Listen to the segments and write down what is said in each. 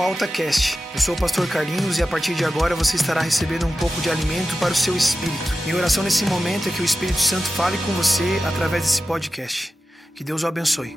ao AltaCast. Eu sou o pastor Carlinhos e a partir de agora você estará recebendo um pouco de alimento para o seu espírito. Minha oração nesse momento é que o Espírito Santo fale com você através desse podcast. Que Deus o abençoe.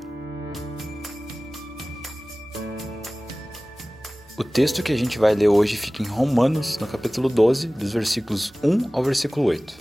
O texto que a gente vai ler hoje fica em Romanos, no capítulo 12, dos versículos 1 ao versículo 8.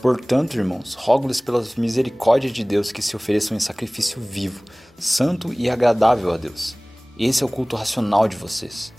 Portanto, irmãos, rogo-lhes pelas misericórdias de Deus que se ofereçam em sacrifício vivo, santo e agradável a Deus. Esse é o culto racional de vocês.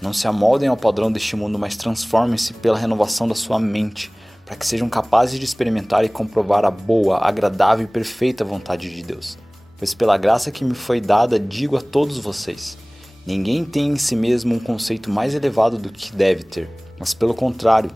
Não se amoldem ao padrão deste mundo, mas transformem-se pela renovação da sua mente, para que sejam capazes de experimentar e comprovar a boa, agradável e perfeita vontade de Deus. Pois pela graça que me foi dada, digo a todos vocês: Ninguém tem em si mesmo um conceito mais elevado do que deve ter, mas pelo contrário,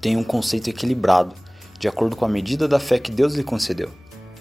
tem um conceito equilibrado, de acordo com a medida da fé que Deus lhe concedeu.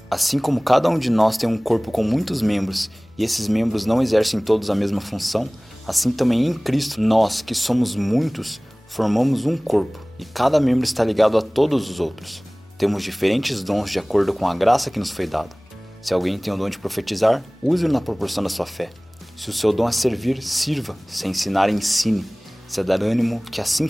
Assim como cada um de nós tem um corpo com muitos membros e esses membros não exercem todos a mesma função, assim também em Cristo nós, que somos muitos, formamos um corpo e cada membro está ligado a todos os outros. Temos diferentes dons de acordo com a graça que nos foi dada. Se alguém tem o dom de profetizar, use-o na proporção da sua fé. Se o seu dom é servir, sirva. Se é ensinar, ensine. Se é dar ânimo, que assim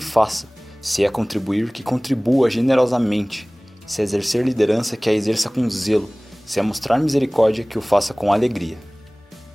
faça. Se é contribuir, que contribua generosamente. Se é exercer liderança, que a exerça com zelo. Se é mostrar misericórdia, que o faça com alegria.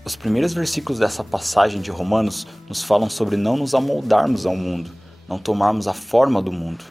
Os primeiros versículos dessa passagem de Romanos nos falam sobre não nos amoldarmos ao mundo, não tomarmos a forma do mundo,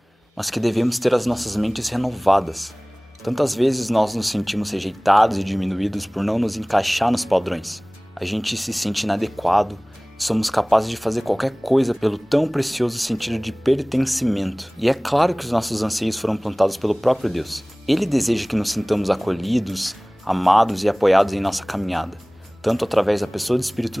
mas que devemos ter as nossas mentes renovadas. Tantas vezes nós nos sentimos rejeitados e diminuídos por não nos encaixar nos padrões a gente se sente inadequado, somos capazes de fazer qualquer coisa pelo tão precioso sentido de pertencimento. E é claro que os nossos anseios foram plantados pelo próprio Deus. Ele deseja que nos sintamos acolhidos, amados e apoiados em nossa caminhada, tanto através da pessoa do Espírito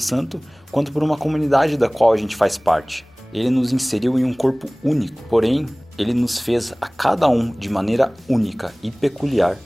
Santo, quanto por uma comunidade da qual a gente faz parte. Ele nos inseriu em um corpo único, porém, ele nos fez a cada um de maneira única e peculiar,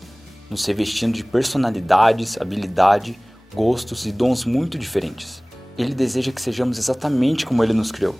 nos revestindo de personalidades, habilidade gostos e dons muito diferentes. Ele deseja que sejamos exatamente como ele nos criou,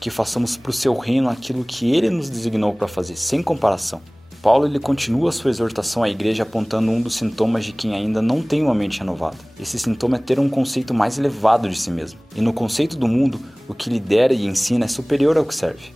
que façamos para o seu reino aquilo que ele nos designou para fazer, sem comparação. Paulo ele continua sua exortação à igreja apontando um dos sintomas de quem ainda não tem uma mente renovada. Esse sintoma é ter um conceito mais elevado de si mesmo. E no conceito do mundo, o que lidera e ensina é superior ao que serve.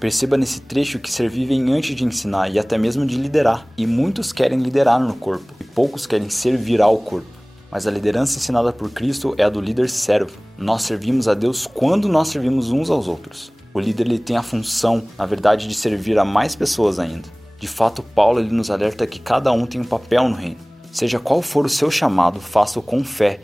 Perceba nesse trecho que servir vem antes de ensinar e até mesmo de liderar. E muitos querem liderar no corpo, e poucos querem servir ao corpo mas a liderança ensinada por Cristo é a do líder servo. Nós servimos a Deus quando nós servimos uns aos outros. O líder ele tem a função, na verdade, de servir a mais pessoas ainda. De fato, Paulo ele nos alerta que cada um tem um papel no reino. Seja qual for o seu chamado, faça-o com fé,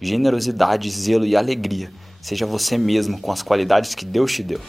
generosidade, zelo e alegria. Seja você mesmo com as qualidades que Deus te deu.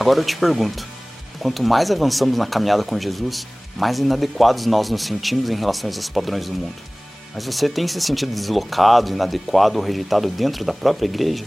Agora eu te pergunto: quanto mais avançamos na caminhada com Jesus, mais inadequados nós nos sentimos em relação aos padrões do mundo. Mas você tem se sentido deslocado, inadequado ou rejeitado dentro da própria igreja?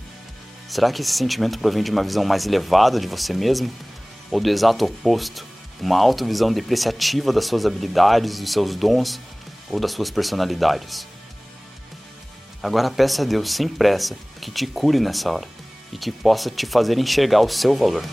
Será que esse sentimento provém de uma visão mais elevada de você mesmo? Ou do exato oposto, uma autovisão depreciativa das suas habilidades, dos seus dons ou das suas personalidades? Agora peça a Deus sem pressa que te cure nessa hora e que possa te fazer enxergar o seu valor.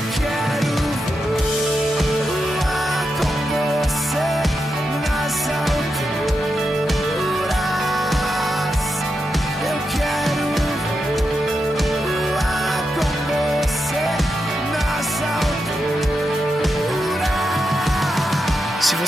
Se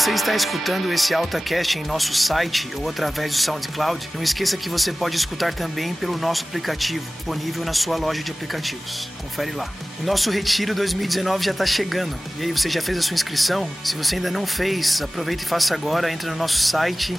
você está escutando esse AltaCast em nosso site ou através do SoundCloud, não esqueça que você pode escutar também pelo nosso aplicativo, disponível na sua loja de aplicativos. Confere lá. O nosso Retiro 2019 já está chegando. E aí, você já fez a sua inscrição? Se você ainda não fez, aproveita e faça agora. Entra no nosso site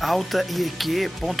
altaiq.com.br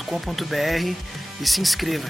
e se inscreva.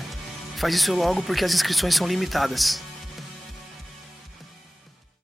Faz isso logo porque as inscrições são limitadas.